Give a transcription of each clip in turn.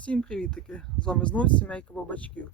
Всім привітики! З вами знов сімейка бабачків.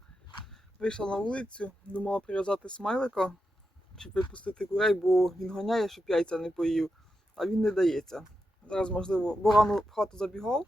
Вийшла на вулицю, думала прив'язати смайлика, щоб випустити курей, бо він ганяє, щоб яйця не поїв, а він не дається. Зараз, можливо, бо рано в хату забігав,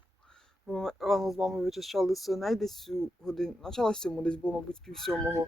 бо ми рано з мамою вичищали свиней десь у годин, начала сьому, десь було, мабуть, пів сьомого,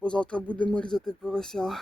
бо завтра будемо різати порося.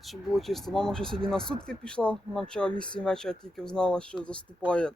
Щоб було чисто. Мама ще сьогодні на сутки пішла, вона вчора 8 вечора тільки знала, що заступає.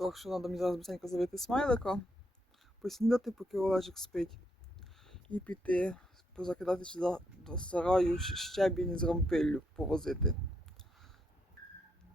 Так що треба мені зараз быстренько завити смайлика, поснідати, поки Олежик спить, і піти позакидати сюди до сараю щебінь з рампиллю повозити.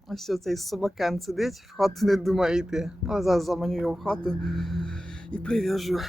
Ось цей собакен сидить, в хату не думає йти. Але зараз заманю його в хату і прив'яжу.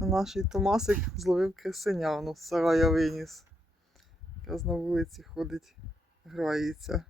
А наш Томасик зловив красеня, воно з сарая виніс. Якраз на вулиці ходить, грається.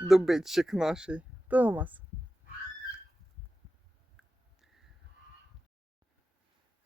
Добитчик наш. Томас.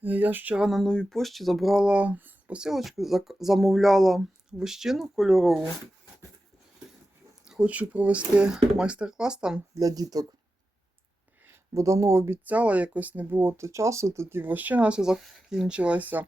Я вчора на новій пошті забрала посилочку, замовляла вощину кольорову. Хочу провести майстер-клас там для діток. Бо давно обіцяла, якось не було то часу, тоді вощина все закінчилася.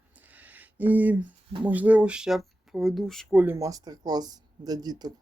І, можливо, ще проведу в школі майстер-клас для діток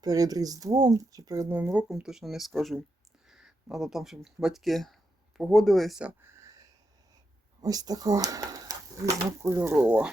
перед Різдвом чи перед Новим роком, точно не скажу. Треба там, щоб батьки погодилися. Ось така різнокольорова.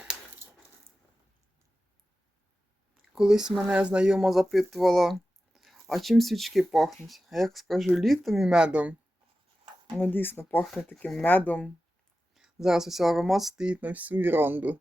Колись мене знайома запитувала, а чим свічки пахнуть? А як скажу літом і медом. Воно дійсно пахне таким медом. Зараз ось аромат стоїть на всю віранду.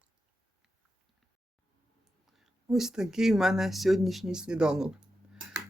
Ось такий в мене сьогоднішній сніданок.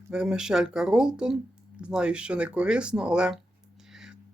Вермишелька Ролтон. Знаю, що не корисно, але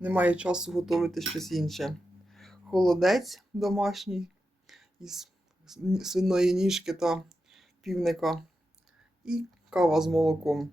немає часу готувати щось інше. Холодець домашній із свиної ніжки та півника. І кава з молоком.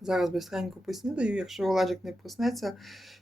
Зараз бистренько поснідаю. Якщо Олежик не проснеться,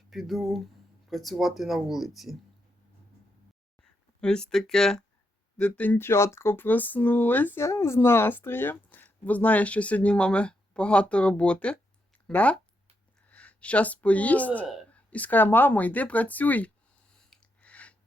піду працювати на вулиці. Ось таке дитинчатко проснулося з настроєм, бо знає, що сьогодні в мами багато роботи. Да? Щас поїсть і скаже, мамо, йди працюй.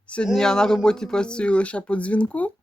Сьогодні я на роботі працюю лише по дзвінку,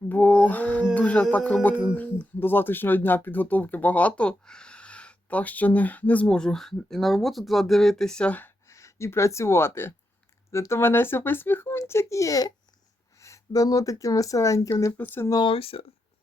бо дуже так роботи до завтрашнього дня підготовки багато. Так що не, не зможу і на роботу туди дивитися і працювати. Зато в мене все посміхунчик є. Давно таким веселеньким не просинався.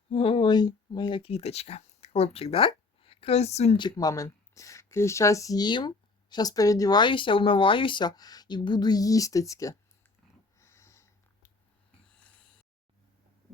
Ой, моя квіточка. Хлопчик, да? Красунчик мамин. Зараз їм, зараз передіваюся, умиваюся і буду їстецьке.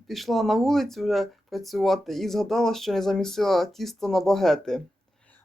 Пішла на вулицю вже працювати і згадала, що не замісила тісто на багети.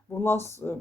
Бо в нас е,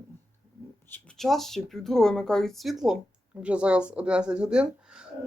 в час ще півдруге вимикають світло, вже зараз 11 годин,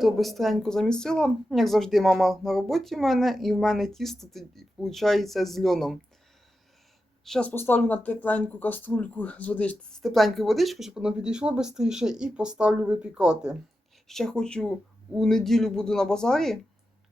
то бистренько замісила. Як завжди, мама на роботі в мене, і в мене тісто виходить з льоном. Зараз поставлю на тепленьку каструльку з, водич... з тепленькою водичкою, щоб воно підійшло швидше, і поставлю випікати. Ще хочу у неділю буду на базарі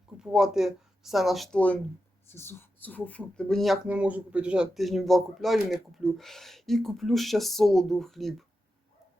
купувати все на штолен, ці сухофрукти, бо ніяк не можу купити, вже тижнів два купляю, не куплю. І куплю ще солоду в хліб.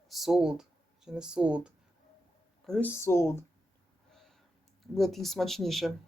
Солод. Чи не солод? Кажись солод. Буде тоді смачніше.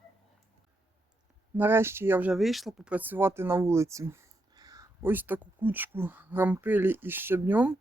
Нарешті я вже вийшла попрацювати на вулицю. Ось таку кучку грампилі із щебнем.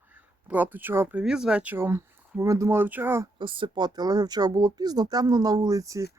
Брат вчора привіз вечором, бо ми думали вчора розсипати, але вчора було пізно, темно на вулиці.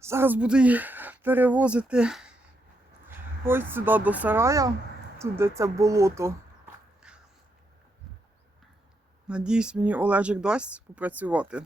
Зараз буду її перевозити ось сюди до сарая, тут де це болото. Надіюсь, мені Олежик дасть попрацювати.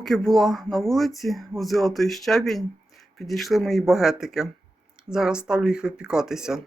Поки була на вулиці, возила той щебінь, підійшли мої багетики. Зараз ставлю їх випікатися.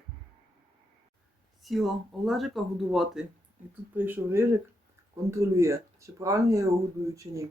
Сіла Олежика годувати, і тут прийшов Рижик, контролює, чи правильно я його годую, чи ні.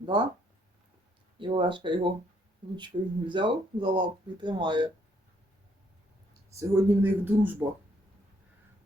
Да? І Олешка його ручкою взяв за лапку і тримає. Сьогодні в них дружба.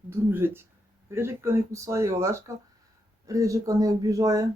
Дружить. Рижика не кусає, Олешка Рижика не обіжає.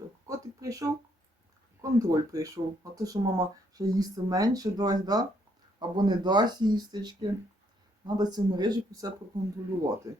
Що, котик прийшов, контроль прийшов. А то, що мама ще їсти менше дасть, да? або не дасть їстечки. Треба цьому рижику все проконтролювати.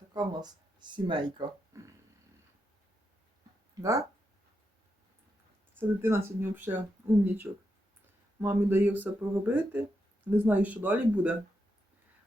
Така в нас сімейка. Да? Ця дитина сьогодні взагалі умнічок. Мамі дає все поробити. Не знаю, що далі буде.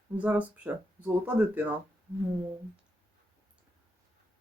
Ну, зараз взагалі золота дитина.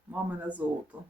Мамине золото.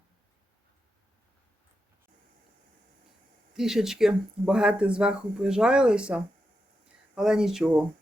Трішечки багети зверху прижарилися, але нічого.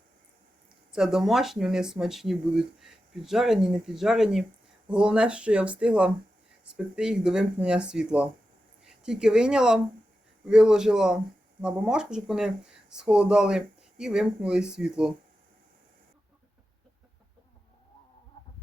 Це домашні, вони смачні будуть піджарені, не піджарені. Головне, що я встигла спекти їх до вимкнення світла. Тільки вийняла, виложила на бумажку, щоб вони схолодали, і вимкнули світло.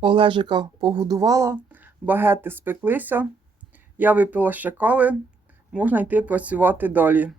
Олежика погодувала, багети спеклися, я випила ще кави, можна йти працювати далі.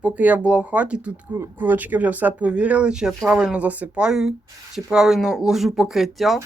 Поки я була в хаті, тут курочки вже все провірили, чи я правильно засипаю, чи правильно ложу покриття.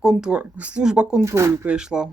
Контроль. Служба контролю прийшла.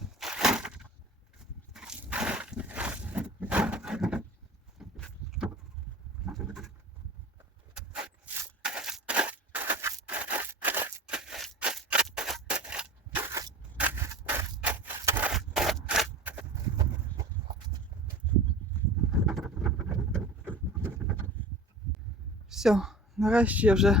Все, нарешті я вже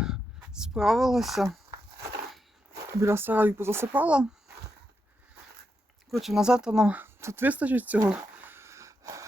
справилася. Біля сараю позасипала. Коротше, на завтра нам тут вистачить цього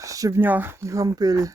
щебня і грампилі.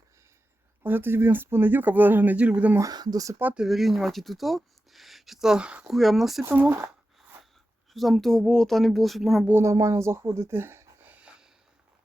А тоді будемо з понеділка, бо вже неділю будемо досипати, вирівнювати і туто. Ще це курям насипемо, щоб там того болота не було, щоб можна було нормально заходити.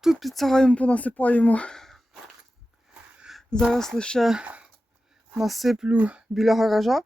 Тут під сараєм понасипаємо. Зараз лише насиплю біля гаража.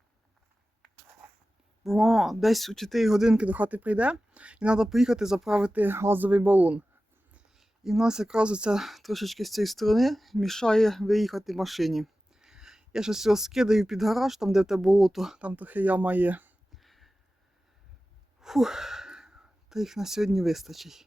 Бо десь у 4 годинки до хати прийде і треба поїхати заправити газовий балон. І в нас якраз оце трошечки з цієї сторони мішає виїхати машині. Я щось його скидаю під гараж, там де те болото, там трохи яма є. Фух, та їх на сьогодні вистачить.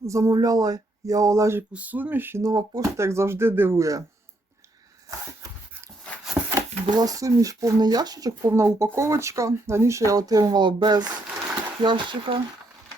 Замовляла я Олежику суміш і нова пошта, як завжди, дивує. Була суміш повний ящичок, повна упаковочка. Раніше я отримувала без ящика.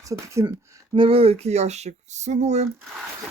Це такий невеликий ящик. Всунули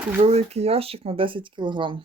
великий ящик на 10 кг.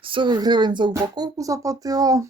40 гривень за упаковку заплатила.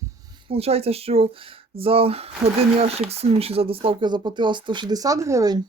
Получається, що за один ящик суміші за доставку я заплатила 160 гривень.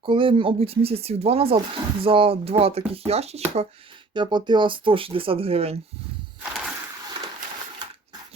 коли, мабуть, місяців два назад за два таких ящичка я платила 160 гривень.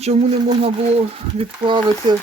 Чому не можна було відправити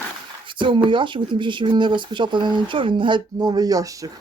в цьому ящику, тим більше, що він не розпечатаний нічого, він геть новий ящик.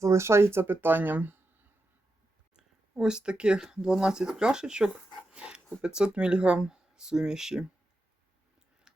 Залишається питанням. Ось таких 12 пляшечок по 500 мг суміші.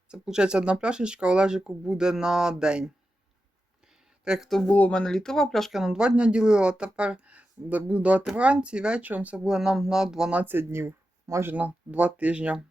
Це, виходить, одна пляшечка Олежику буде на день. Так як то було в мене літрова пляшка, на 2 дні ділила, а тепер буду давати вранці і вечором це буде нам на 12 днів, майже на 2 тижні.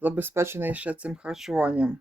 Забезпечений ще цим харчуванням.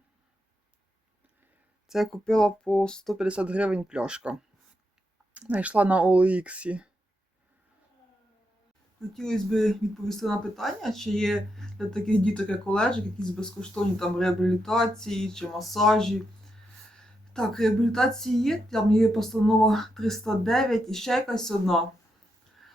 Це я купила по 150 гривень пляшка. Знайшла на OLX. Хотілося б відповісти на питання, чи є для таких діток, як Олежик, якісь безкоштовні там реабілітації чи масажі. Так, реабілітації є, там є постанова 309 і ще якась одна.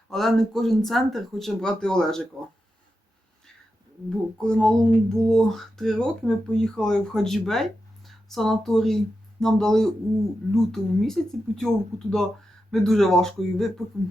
Але не кожен центр хоче брати Олежика. Коли малому було 3 роки, ми поїхали в Хаджібей санаторій. Нам дали у лютому місяці путівку туди. Ми дуже важко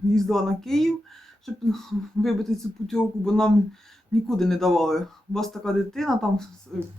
їздила на Київ, щоб вибити цю путівку, бо нам нікуди не давали. У вас така дитина, там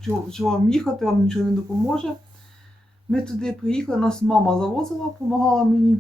чого вам їхати, вам нічого не допоможе. Ми туди приїхали, нас мама завозила, допомагала мені.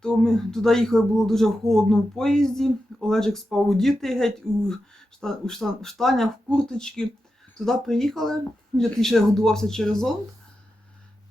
То ми туди їхали, було дуже в холодному поїзді. Олежик спав у діти геть у, шта, у шта, в штанях, в курточці. Туди приїхали, який ще годувався через зонд.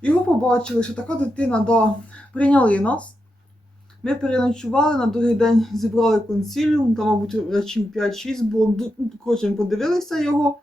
Його побачили, що така дитина, да, прийняли нас. Ми переночували, на другий день зібрали консиліум, там, мабуть, речів 5-6 було. Ну, Коротше, подивилися його.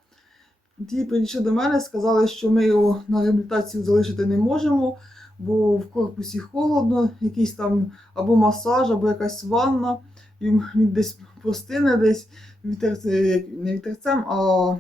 Ті прийшли до мене, сказали, що ми його на реабілітацію залишити не можемо, бо в корпусі холодно, якийсь там або масаж, або якась ванна. Він десь простине, десь вітерце, не вітерцем, а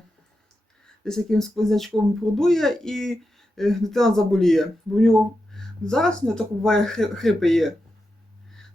десь якимсь сквознячком продує і е, дитина заболіє. Бо в нього зараз у нього так буває хри- хрипи є.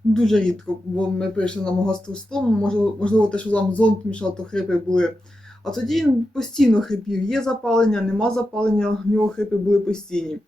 Дуже рідко, бо ми прийшли на магастростому, можливо, можливо, те, що вам зонт мішав, то хрипи були. А тоді він постійно хрипів. Є запалення, нема запалення, в нього хрипи були постійні.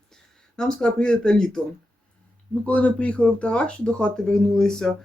Нам сказали, приїдете літом. Ну, коли ми приїхали в Таращу до хати, вернулися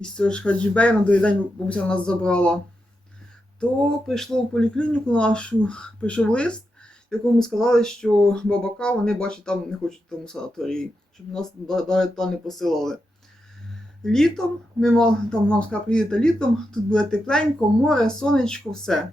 із цього ж Хаджібея, на другий день бабуся нас забрала, то прийшло в поліклініку нашу, прийшов лист, в якому сказали, що бабака вони бачать там не хочуть в тому санаторії, щоб нас далі туди не посилали. Літом ми мали, там нам сказали, приїдете літом, тут буде тепленько, море, сонечко, все.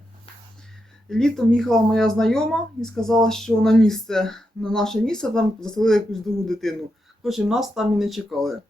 Літом їхала моя знайома і сказала, що на місце, на наше місце там заселили якусь другу дитину. Хоча нас там і не чекали.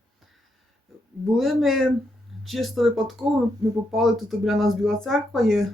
Були ми чисто випадково, ми попали тут біля нас Біла церква, є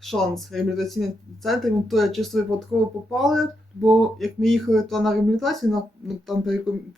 шанс реабілітаційний центр. Ми туди чисто випадково попали, бо як ми їхали то на реабілітацію, на, ну, там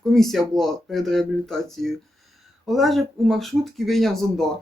комісія була перед реабілітацією. Олежик у маршрутці вийняв зонда.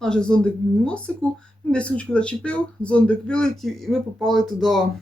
Наш зондик в носику, десь ручку зачепив, зондик вилетів, і ми попали туди.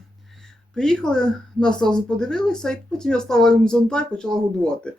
Приїхали, нас одразу подивилися, і потім я стала йому зонда і почала годувати.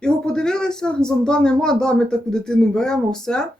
Його подивилися, зонда нема, да, ми таку дитину беремо, все.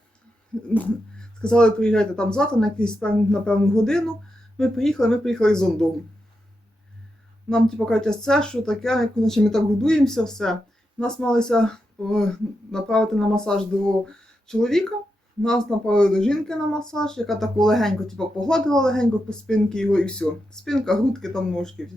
Сказали, приїжджайте там завтра на якийсь на певну годину. Ми приїхали, ми приїхали з зондом. Нам, типу, кажуть, це що таке, наче ми так годуємося, все. Нас малися е, направити на масаж до чоловіка. Нас направили до жінки на масаж, яка таку легенько, типу, погладила легенько по спинці його і все. Спинка, грудки, там ножки.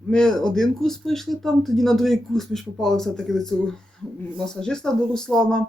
Ми один курс пройшли там, тоді на другий курс ми ж попали все-таки до цього масажиста до Руслана.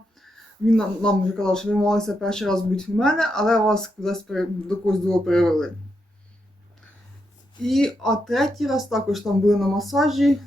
Він нам, нам вже казав, що ви малися перший раз бути в мене, але вас кудись до когось другого перевели. І, а третій раз також там були на масажі.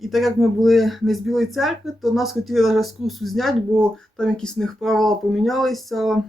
І так як ми були не з Білої церкви, то нас хотіли навіть з курсу зняти, бо там якісь них правила помінялися.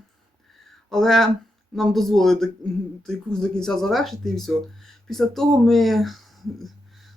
Але нам дозволили той курс до кінця завершити і все. Після того ми.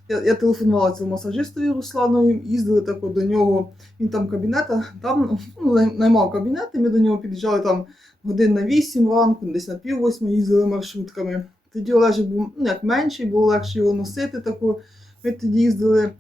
Я, я телефонувала цьому масажистові Руслану, їздили так до нього. Він там кабінет, там ну, наймав кабінет, і ми до нього під'їжджали там годин на 8 ранку, десь на пів восьми їздили маршрутками. Тоді Олежик був ну, як менший, було легше його носити. Таку. Ми тоді їздили,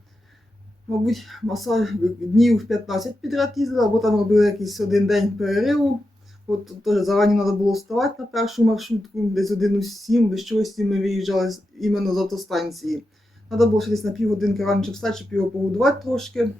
мабуть, масаж днів 15 підряд їздили, або там робили якийсь один день перериву. От теж зарані треба було вставати на першу маршрутку, десь один у сім, без чогось ми виїжджали іменно з автостанції. Треба було ще десь на півгодинки раніше встати, щоб його погодувати трошки.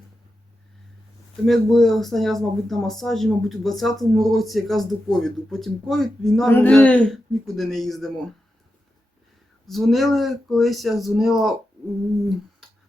То ми були останній раз, мабуть, на масажі, мабуть, у 20-му році, якраз до ковіду. Потім ковід, війна, ми вже нікуди не їздимо. Дзвонили колись, я дзвонила у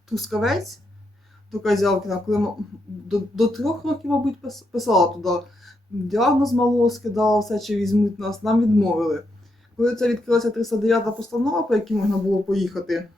Трускавець до Казялкіна, коли до, до трьох років, мабуть, писала туди. Діагноз малого скидала, все, чи візьмуть нас, нам відмовили. Коли це відкрилася 309 постанова, по якій можна було поїхати,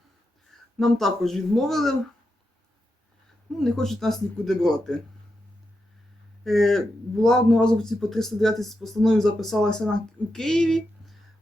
нам також відмовили. Ну, не хочуть нас нікуди брати. Е, була одного разу в по 309 постанові записалася на, у Києві,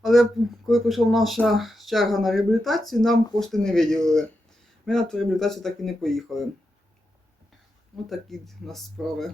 але коли прийшла наша черга на реабілітацію, нам кошти не виділили. Ми на ту реабілітацію так і не поїхали. Ось такі в нас справи.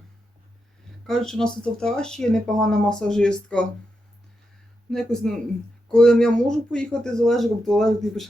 Кажуть, що у нас тут в Таращі є непогана масажистка. Ну, якось, ну, коли я можу поїхати з Олежиком, то Олежик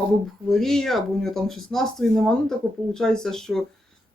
або- хворіє, або у нього там щось настрою нема. Ну, так виходить, що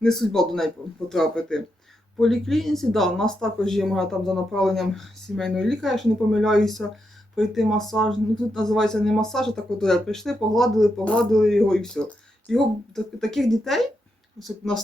не судьба до неї потрапити. В поліклініці, да, у нас також є можна там за направленням сімейного лікаря, якщо не помиляюся, пройти масаж. Ну, тут називається не масаж, а так от е, прийшли, погладили, погладили його і все. Його таких дітей,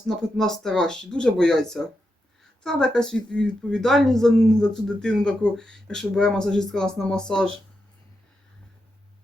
наприклад, старащі, дуже бояться. Це треба якась від- відповідальність за, за цю дитину, таку, якщо бере масажистка нас на масаж.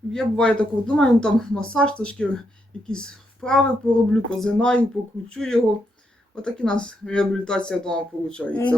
Я буває таку, думаю, ну, там масаж, трошки якісь вправи пороблю, позинаю, покручу його. Отак і у нас реабілітація вдома виходить.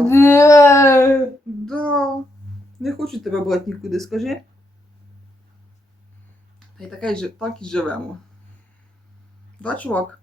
Да. Не хочу тебе брати нікуди, скажи. Та й таке, так і живемо. Да, чувак?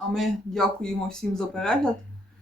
А ми дякуємо всім за перегляд.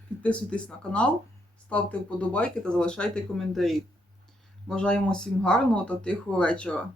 Підписуйтесь на канал, ставте вподобайки та залишайте коментарі. Бажаємо всім гарного та тихого вечора.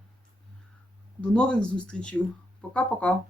До нових зустрічей. Пока-пока.